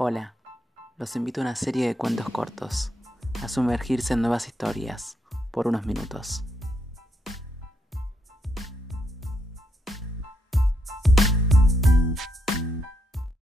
Hola, los invito a una serie de cuentos cortos, a sumergirse en nuevas historias por unos minutos.